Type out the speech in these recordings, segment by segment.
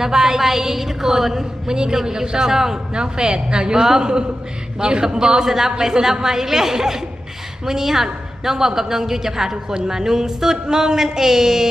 สบายดีทุกคนมื้อนี้ก็มีกับช่องน้องแฝดอ้าวอยู่บอมอยู่กับบอมสลับไปสลับมาอีกแล้วมื้อนี้ค่ะน้องบอมกับน้องยูจะพาทุกคนมานุ่งสุดมงนั่นเอ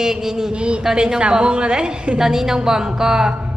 งนี่นี่ตอนนี้น้องบอมแล้วเด้ตอนนี้น้องบอมก็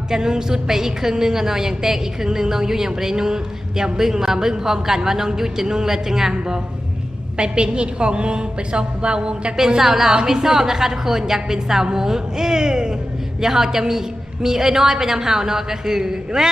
จะนุ่งสุดไปอีกครึ่งหนึงแล้วเนาะยังแตกอีกครึ่งหนึงน้องยูยังบ่ได้นุ่งเดี๋ยวบึ้งมาบึ้งพร้อมกันว่าน้องยูจะนุ่งแล้วจะงามบ่ไปเป็นฮิตของมงไปซอกผู้บ่าววงจักเป็นสาวลาวไม่ชอบนะคะ ทุกคนอยากเป็นสาวมงเออเดี๋ยวเราจะมี มีเอ้ยน้อยไปนำเฮาเนาะก็คือแม่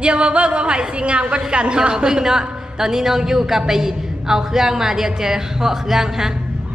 เดี๋ยวมาเบิ่งว่าไผสิงามก้นกันเดี๋ยวมาเบิ่งเนาะตอนนี้น้องอยู่กับไปเอาเครื่องมาเดี๋ยวจะเหาะเครื่องฮะ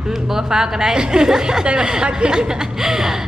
อืมบอกว่าฟ้าวก็ได้ได้มาสักที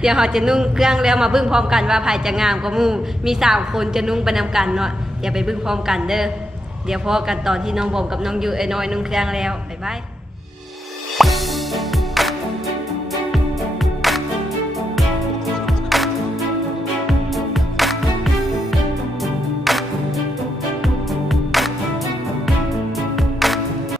เดี๋ยวเราจะนุ่งเครื่องแล้วมาเบิ่งพร้อมกันว่าไผจะงามกว่าหมู่มีสามคนจะนุ่งไปนำกันเนาะเดี๋ยวไปเบิ่งพร้อมกันเด้อเดี๋ยวพอกันตอนที่น้องบอมกับน้องยูเอ้ยน้อยนุ่งเครื่องแล้วบ๊ายบาย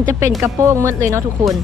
มันจะเป็นกระโปรงหมดเลยเนาะทุกคน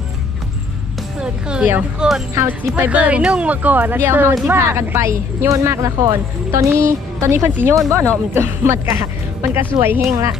เขินเขินเดี๋ยว ทุกคนเฮาสิไปไม่เคเบิ่ยงนุ่งมาก่อนแล้วเดี๋ยวขิเรานสิพากันไป โยนมากละคร ตอนนี้ตอนนี้เพิ่นสิโยนบ่เนาะมันก็มันก็มันก็สวยเฮงละ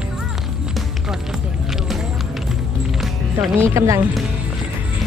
ตอนนี้กำลัง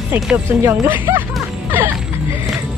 ใส่เกือบสุนยองด้วย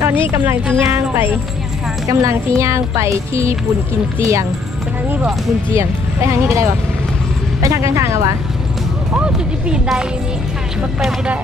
ตอนนี้กำลังสิย่างไปกำลังสิย่างไปที่บุญกินเจียงไปทางนี้บอกบุญเจียง ไปทางนี้ก็ได้บ่ไปทางกลางๆอะวะ โอ้จุดที่ปีนได้อยู่นี่มันไปไม่ได้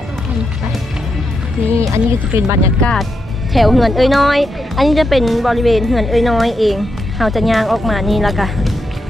นี่อันนี้ก็จะเป็นบรรยากาศ แถวเหือนเอ้ยน้อย อันนี้จะเป็นบริเวณเหือนเอ้ยน้อยเองเราจะย่างออกมานี่แล้วก็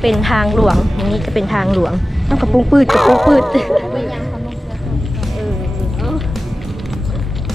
เป็นทางหลวงอย่างนี้จะเป็นทางหลวงน้ำกระปุงปืดกระปุงปืด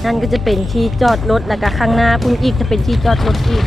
นั่นก็จะเป็นที่จอดรถแล้วก็ข้างหน้าพุ่นอีกจะเป็นที่จอดรถอีก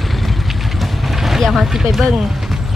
เดี๋ยวเราสิไปเบิ้ง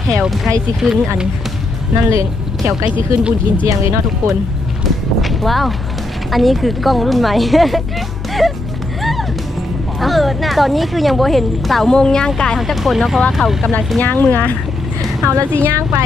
แถวใกล้สิขึ้นอัน นั่นเลยแถวใกล้สิขึ้นบุญกินเจียงเลยเนาะทุกคน ว้าว อันนี้คือกล้องรุ่นใหม่เขินน่ะตอนนี้คือยังบ่เห็นสาวโมงย่างกายเขาจะคนเนาะเพราะว่าเขากำลังสิย่างเมือเอาแล้วสิย่างไป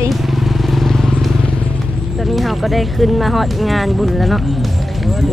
ตอนนี้เราก็ได้ขึ้นมาฮอดงานบุญแล้วเนาะ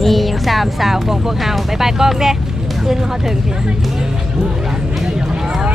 นี่ยังสามสาวของพวกเราไปไปกล้องเด้ขึ้นมาฮอดถึงที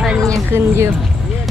ตอนนี้ยังขึ้นอยู่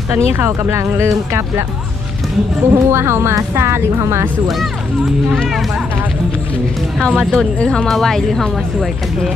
ตอนนี้เขากำลังเริ่มกลับแล้ว กูฮู้ว่าเฮามาซ่าหรือเฮามาสวยเอามาซักเฮามาตุนหรือเฮามาไวหรือเฮามาสวยกันแท้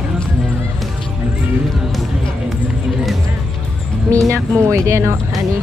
มีนักมวยเด้เนาะอันนี้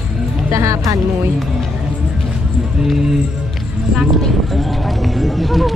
จะห้าพันมวยล้างติ่ง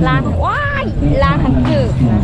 ล้างว้ายล้างทั้งคืนนะ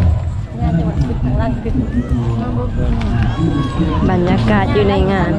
บรรยากาศอยู่ในงาน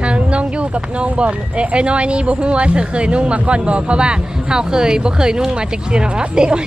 ทางน้องยู่กับน้องบอมเอ้ยน้อยนี่บ่ฮู้ว่าเธอเคยนุ่งมาก่อนบ่เพราะว่าเฮาเคยบ่เคยนุ่งมาจากเดือนเนาะเตะไว้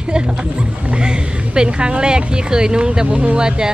เป็นครั้งแรกที่เคยนุ่ง แต่บ่ฮู้ว่าจะ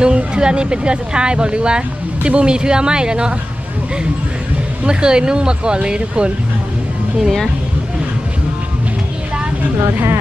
นุ่งเทื่อนี้เป็นเทื่อสุดท้ายบ่หรือว่าสิบ่มีเทื่อใหม่แล้วเนาะไม่เคยนุ่งมาก่อนเลยทุกคนนี่เนี่ยรอท่า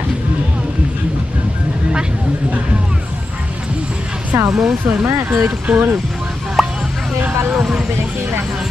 สาวมงสวยมากเลยทุกคน มีบันลมมันเป็นอย่างที่แหละค่ะ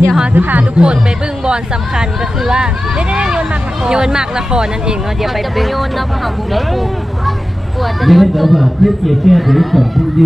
เดี๋ยวเราจะพาทุกคนไปบึ้งบอลสำคัญก็คือว่าได้ได้โยนมากมาก่อนโยนมากละครนั่นเองเนาะเดี๋ยวไปบึ้งโยนเนาะพราะเขาบุกปูกลัวจะโดเป็นนตัวแบบที่เกี่ย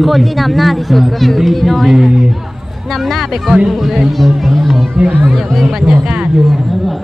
นคนที่นำหน้าที่สุดก็คือพี่น้อย นำหน้าไปก่อนหมู่เลยอย่าลืมบรรยากาศ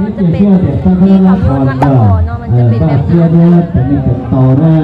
มันจะเป็นที่เขาโยนหมากละครเนาะมันจะเป็นแบบเชื่อด้วยจะมีเป็นต่อหน้า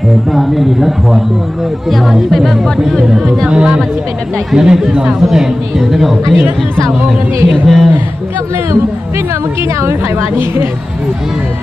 เออบ้าไม่มีละครเดี๋ยวเราจะไปเบิ่งบอลอื่นๆนะว่ามันจะเป็นแบบไหนเดี๋ยวได้ที่เราแสดงเดี๋ยวจะบอกอันนี้ก็คือสาวโมงนั่นเองเกือบลืมปิ้นมาเมื่อกี้เนี่ยเอาเป็นไผ่วานี่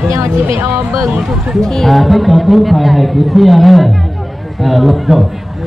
เดี๋ยวเราจะไปออมเบิ่งทุกๆที่อ่าว่าที่มันจะเป็นแบบไหนภายในพื้น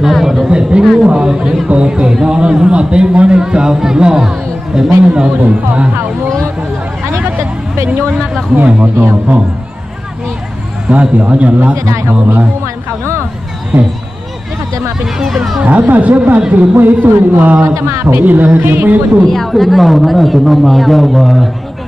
ที่นะเอ่อรถจบรถจบเสร็จที่รู้ว่าถึงโตเป๋นอนแล้วนึกว่าเต้มอในเจ้าถึงรอแต่ไม่ได้นอนขบุองญนะอันนี้ก็จะเป็นโยนมากละคเนี่ยหอทีดอเดียวกห้องนี่ก็เดี๋ยวเอาหย่อนรักเสียดาเอามาครูมานำเขาเนาะนี่เขาจะมาเป็นครูเป็นครูถามมาเชื่อบ้านคือไม่ตู้ว่าเขาอีเลยจะไม่ตู้ตู้เรานั่นน่ะจะนำมาเยาว่า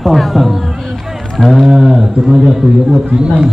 ต่อสั่งเออจะมาเยาตัวว่าจริงนั่น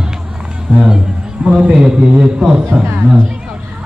เออเมื่อเบทีต่อสั่งนะ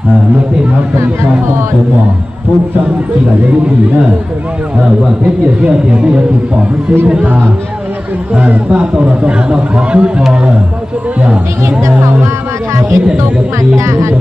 เออแล้วเต้นรับกรรมการต้องตัวหมอ ทุกชั้นกี่หลายยุ่งดีนะเออว่าเทศเดียเชื่อเดียไม่ยังถูกปอบไม่ซื้อไม่ตาเออป้าตัวเราต้องเราขอขึ้นคอเลยอย่าได้ยินแต่เขาว่าว่าถ้าเห็นตกมันจะอัน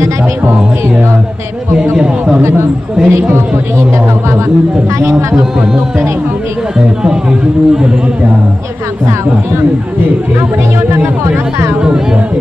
จะได้ไปห้องเพลงเนาะแต่ผมกับครูกันเนาะไม่ได้ห้องบ่ได้ยินแต่เขาว่าว่าถ้าเห็นมากกับคนตกจะได้ห้องเพลงแต่ต้องไปที่นู่นจะเลยจะเดี๋ยวถามสาวเนี่ยเอาไม่ได้โยนตั้งแต่พอนะสาวติ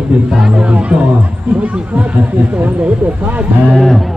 ด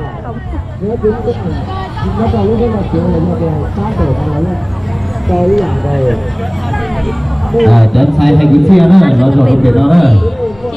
ตื่นตาเราอีกก็เอออ่าจันทรายให้กินเที่ยนะเราสอนเป็นเนาะ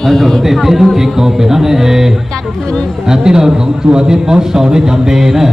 เราสอนเป็นเป็นทุกเก่งโกเป็นนั่นเองจัดขึ้นอ่าที่เราของตัวที่เขาสอนได้จำเบนะ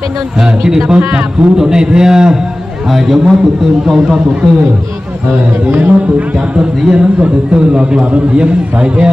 เป็นดนตอ่ารีที่มินี่ตรเขาจับครูตัวในเที่ยอ่าอย่างว่าตุตื่นเราเราตุตื่นเออเดี๋ยวเราตื่นจับต้นสีนั้นก็ตุตื่นหลอกหลอกต้นสีมันใส่แค่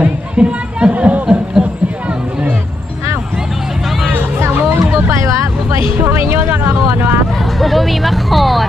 วะบ่มีมาคอน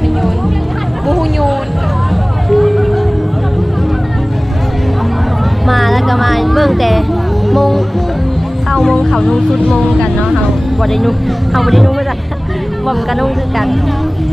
ม่โยนบ่ฮู้โยนมาแล้วก็มาเบิ่งแต่มงเข้ามงเขานุ่งสุดมงกันเนาะเขาบ่ได้นุ่งเขาบ่ได้นุ่งไม่ได้บ่มกันนุ่งคือกัน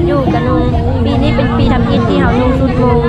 อยู่กันนุ่งปีนี้เป็นปีทำอิฐที่เขานุ่งสุดมง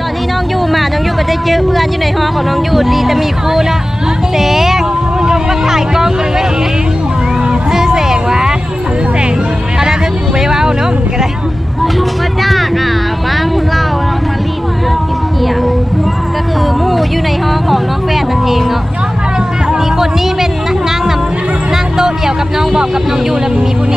ตอนที่น้องอยู่มาน้องอยู่ก็ได้เจอเพื่อนอยู่ในห้องของน้องอยู่ดีแต่มีครูนะแสงมันก็มาถ่ายกล้องกันไห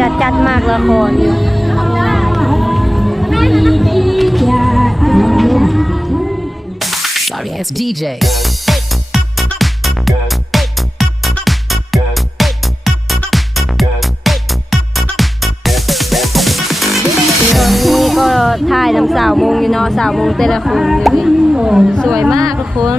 จะจัดมากละครอยู่ Sorry ass DJ. ตอนนี้ก็ถ่ายน้ำสาวมงอยู่เนาะสาวมงแต่ละคนอยู่นี่สวยมากทุกคน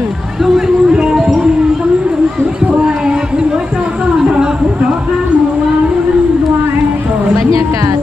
บรรยากาศ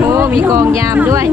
โอ้ มีกองยามด้วย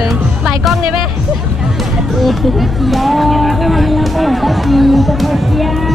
ามขนาดเลยบายกล้องได้ไหม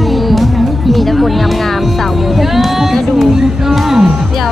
นี่มีแต่คนงามๆสาวโมงแล้วดู เดี๋ยว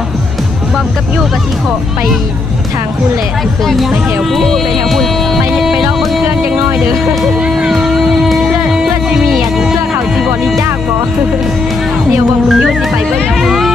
บอมกับยูกับทีโคไปทางคุณแหละทุกคนไปแถวพูนไปแถวคุณไปไปเลาะบนเครื่องจังน้อยเด้อเพื่อเพื่อจีเมียนเพื่อเขาจีบอลนี่ยากบอเดี๋ยวบอมกับยูสิไปเบิ่งแล้ว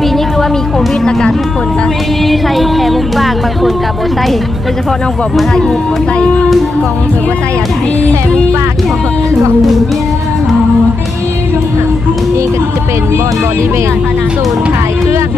ปีนี้คือว่ามีโควิดละกันทุกคนนะใส่แพรมุกบ้างบางคนกับโบไส่โดยเฉพาะน้องบอมมาใส่มุกโบไส่กองหรือโบไส่อะแพรมุกบ้างของของนี่ก็จะเป็นบอลบอดีเวนศูนขายเครื่อง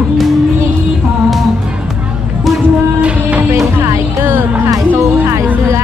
เป็นขายเกิบขายโซงขายเสื้อ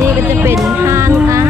นี่ก็จะเป็นห้างอา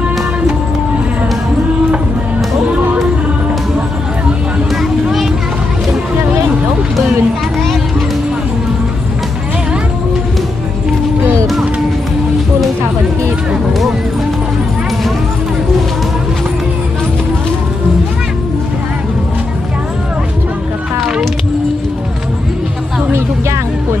ทุกอย่างทุกคน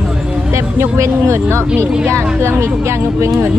แต่ยกเว้นเงินเนาะมีทุกอย่างเครื่องมีทุกอย่างยกเว้นเงิน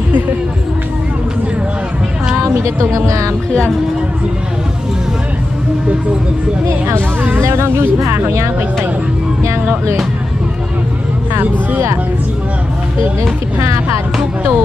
ว้าวมีแต่ตัวงามๆเครื่องนี่เอาแล้วน้องยูสิพาเขาย่างไปใส่ย่างเลาะเลยถามเสื้อคือหนึ่งสิบห้าพันทุกตัว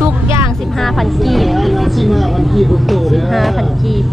ทุกอย่างสิบห้าพันกีบสิบห้าวันที่ทุกตัวสิบห้าพันกีบ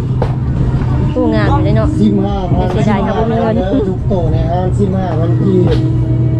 ผู้งานอยู่เลยเนาะ สิบห้าวันเสียดายครับบ่มีเงิน ทุกตัวในห้างสิบห้าวันที่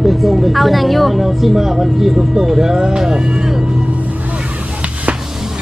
เป็นทรงเป็นเอานางอยู่เอาสิบห้าวันที่ทุกตัวเด้อ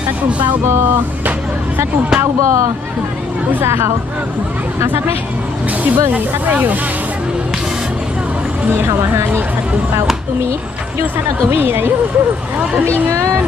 สัดปุ่มเป้าบอสัดปุ่มเป้าบออุตสาวเอาสัดไหมที่เบิ่งนี่สัดไหมอยู่นี่เฮามาหานี่สัดปุ่มเป้าตัวมีอยู่สัดเอาตัวมีนะอยู่เราก็มีเงิน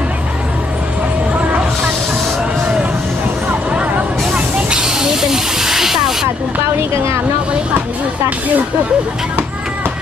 นี่เป็นผู้สาวขาดปุ่มเป้านี่ก็งามเนาะก็ได้ฝากอยู่สัดอยู่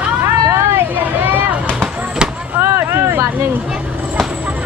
เฮ้ยเรียนแล้วเออถึงบาทหนึ่ง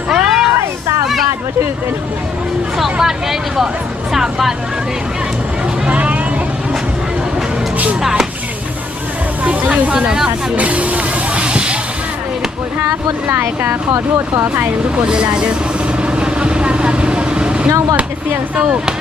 เอ้ยสามบาทมาถือกันสองบาทไงนี่บอกสามบาทมันเป็นตายจะอยู่ที่น้องชาติถ้าฟดลายก็ขอโทษขออภัยทุกคนเวลาเด้อน้องบอมจะเสี่ยงโชคน้อง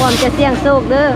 บอมจะเสี่ยงโชคเด้อ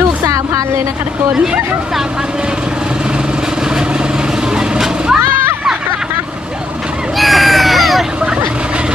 ลูกสามพันเลยนะคะทุกคนลูกสามพันเลย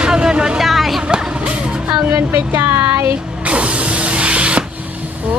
เอาเงินมาจ่ายเอาเงินไปจ่าย โอ้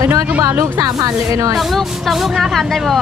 ไอ้น้อยก็บอกลูกสามพันเลยไอ้น้อยสองลูกสองลูกห้าพันได้บ่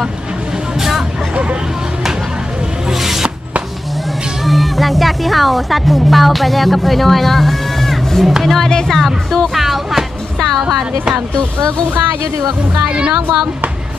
เนาะหลังจากที่เฮาซัดปุ่มเป้าไปแล้วกับเอ้ยน้อยเนาะไอ้น้อยได้สามตุกสาวพันสาวพันได้สามตุกเออคุ้มค่าอยู่ถือว่าคุ้มค่าอยู่น้องบอม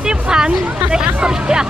สิบพันได้คนเดียว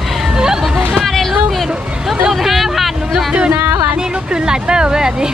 คุ้มค่าได้ลูกลูกทุนห้าพันลูกทุนห้าพันนี่ลูกทุนหลายเติบแบบนี้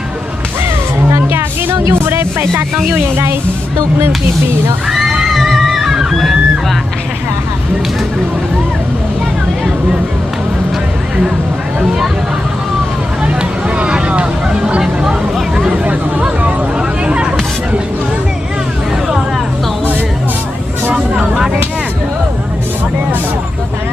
หลังจากที่น้องยูไม่ได้ไปซัดน้องยูอย่างใดตุกหนึ่งปีๆเนาะ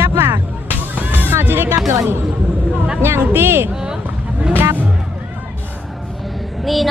กลับมาเฮาจะได้กลับเลยนี่ยังตี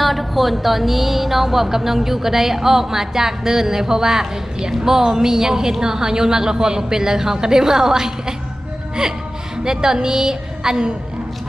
ะทุกคนตอนนี้น้องบอมกับน้องยูก็ได้ออกมาจากเดินเลยเพราะว่าบ่มีหยังเฮ็ดเนาะเฮาโยนมักละครบ่เป็นเลยเฮาก็ได้มาไว้ในตอนนี้อัน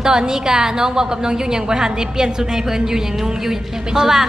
ตอนนี้ก็น้องบอมกับน้องยูยังบ่ทันได้เปลี่ยนชุดให้เพิ่นอยู่ยังนุ่งอยู่เพราะว่า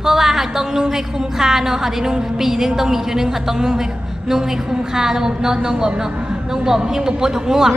เพราะว่าเฮาต้องนุ่งให้คุ้มค่าเนาะเฮาได้นุ่งปีหนึงต้องมีเทื่อนึงเฮาต้องนุ่งให้นุ่งให้คุ้มค่าเนาะเนาะน้องบอมเนาะน้องบอมเฮงบ่ปวดหัวง่วง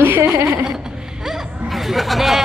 และ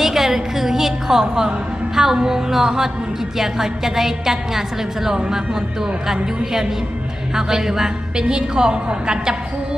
นี่ก็คือฮิตของของเผ่ามงเนาะฮอดบุญกิจเจียเขาจะได้จัดงานเฉลิมฉลองมารวมตัวกันอยู่แถวนี้เขาก็เลยว่า เป็นฮิตของของการจับคู่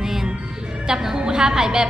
แน่นจับคู่ถ้าไผแบบ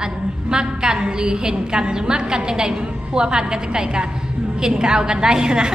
อันมักกันหรือเห็นกันหรือมักกันจังใดพัวพันกันจังใดก็เห็นก็เอากันได้นะ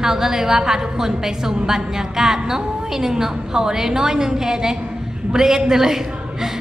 เขาก็เลยว่าพาทุกคนไปชมบรรยากาศน้อยหนึงเนาะพอได้น้อยหนึงแท้ได้เบรดเลย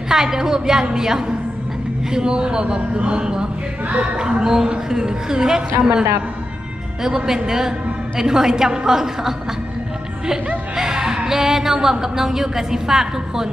ถ่ายแต่รูปอย่างเดียว คือมงบ่บอกคือมงบ่คือมงคือคือเฮ็ดเอามันดับ เออบ่เป็นเด้อเอ้ยน้อยจำของเขาและน้องบอมกับน้องยูกับสิฝากทุกคน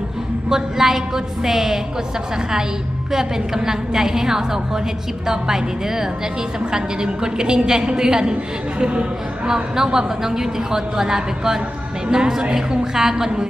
กดไลค์กดแชร์กด Subscribe เพื่อเป็นกำลังใจให้เราสองคนเฮ็ดคลิปต่อไปเด้อและที่สำคัญอย่าลืมกดกระดิ่งแจ้งเตือนน้องบอมกับน้องยูจะขอตัวลาไปก่อนนุ่งสุดให้คุ้มค่าก่อนมือ